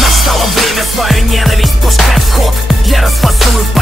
Настало время свою ненависть пускать в ход. Я расфасую в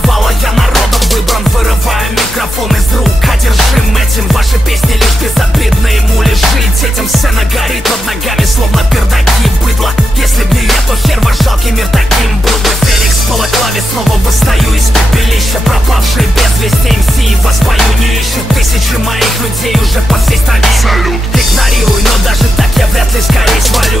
одержим этим Ваши песни лишь безобидные муляжи Детям сцена горит под ногами, словно пердаки быдло. Если б не я, то хер ваш жалкий мир таким был бы. Феникс в балаклаве, снова восстаю из пепелища. Пропавшие без вести МС, вас пою не ищут Тысячи моих людей уже по всей стране. Салют. Игнорируй, но даже так я вряд ли скорее свалю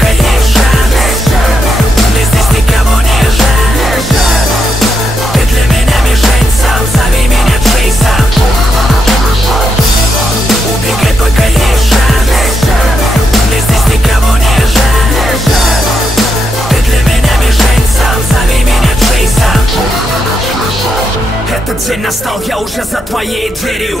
день настал, я уже за твоей дверью.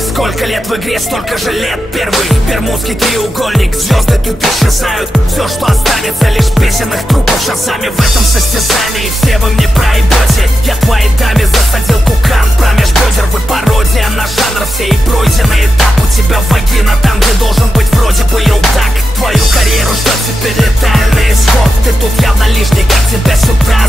Сколько лет в игре, столько же лет первый. Бермудский треугольник, звезды тут исчезают. Все, что останется, лишь песенных трупов Шансами в этом состязании. Все вы мне проебете Я твоей даме засадил кукан Промеж бедер, вы пародия на жанр Все и пройденный этап У тебя вагина там, где должен быть вроде бы елдак Твою карьеру ждет теперь летальный исход. Ты тут явно лишний, как тебя сюда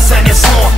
занесло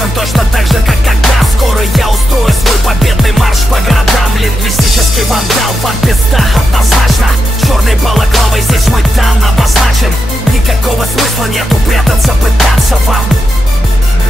competition, точно так же, как когда. Скоро я устрою свой победный марш по городам. Лингвистический вандал, вам пизда однозначно. Черной балаклавой здесь мой дан обозначен Никакого смысла нету прятаться, пытаться вам.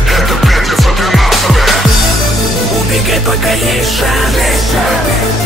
Это пятница 13 Убегай, пока есть шанс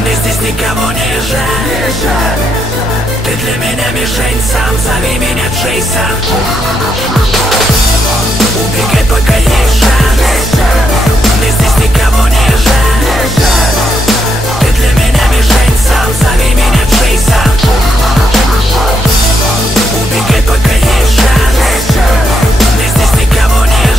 Мне здесь никого не жаль. Ты для меня мишень сам, зови меня Джейсон